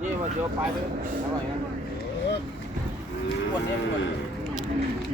นี่มันเดี๋ยวไปเลยอร่อยนะวันนี้มัน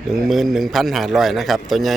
หนึ่งหมื่นหนึ่งพันห้าร้อยนะครับ ตัวใหญ่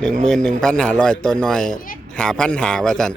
หนึ่งหมื่นหนึ่งพันห้าร้อยตัวน้อยหาพันหาว่าจัน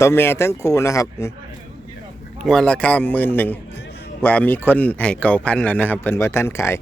ตัวแม่ทั้งคู่นะครับงวดราคาหมื่นหนึ่งว่ามีคนให้เก่าพันแล้วนะครับเป็นว่าท่านขาย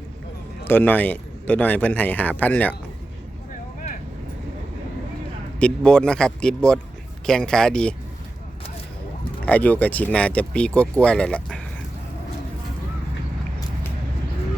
ตัวหน้อย ตัวหน้อยเพิ่นให้หาพันแล้ว ติดโบสนะครับ ติดโบส แข้งขาดี อายุกับชินาจะปีกว่าๆแล้วล่ะ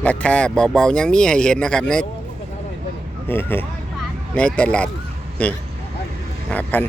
ราคาเบาๆยังมีให้เห็นนะครับในในตลาดห้าพัน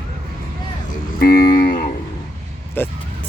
แต่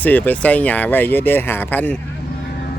ซื้อไปใส่หยาไว้เยอะได้หาพัน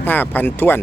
ห้าพันท่วน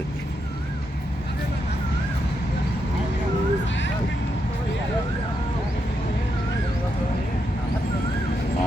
เ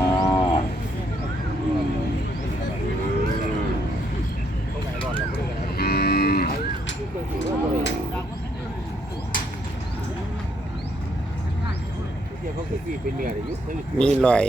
ดี๋ยวเขาคือปีเป็นเนื้อเดี๋ยวยุคนี้มีรอย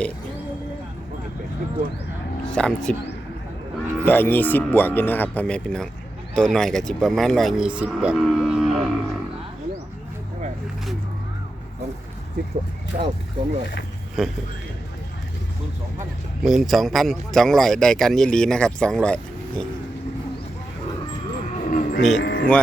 เป็ดที่กวนสามสิบรอยยี่สิบบวกอยู่นะครับพ่อแม่พี่น้อง ตัวหน่อยก็จิประมาณรอยยี่สิบบวกสิบเก้าสองร้อยหมื่นสองพันหมื่นสองพันสองร้อยได้กันยี่หลีนะครับสองร้อยนี่นี่งัว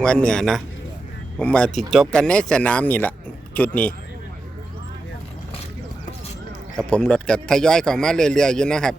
งัวเหนือนะผมมาติดจบกันในสนามนี่แหละ จุดนี้ครับผมรถกับทยอยเข้ามาเรื่อยๆอยู่นะครับ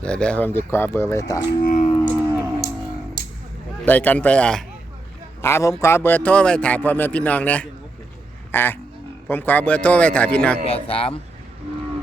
เดี๋ยวเดี๋ยวผมจะคว้าเบอร์ไว้ตาได้กันไปอะอ่าผมขอเบอร์โทรไว้ถ่ายพ่อแม่พี่น้องนะอะผมขอเบอร์โทรไว้ถ่ายพี่น้องแปดสาม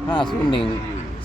ห้าศูนย์หนึ่ง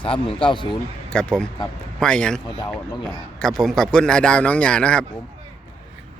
สามหนึ่งเก้าศูนย์กับผมครับห้อยหยังเขาเดาน้องหยากับผมขอบคุณอาดาวน้องหยานะครับผม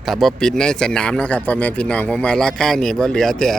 ถ้าบ่ปิดในสนามเนาะครับพ่อแม่พี่น้องผมว่าราคานี่บ่เหลือแต่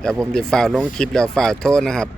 เดี๋ยวผมจะฝ่ากลงคลิปแล้วฝ่ากโทษนะครับ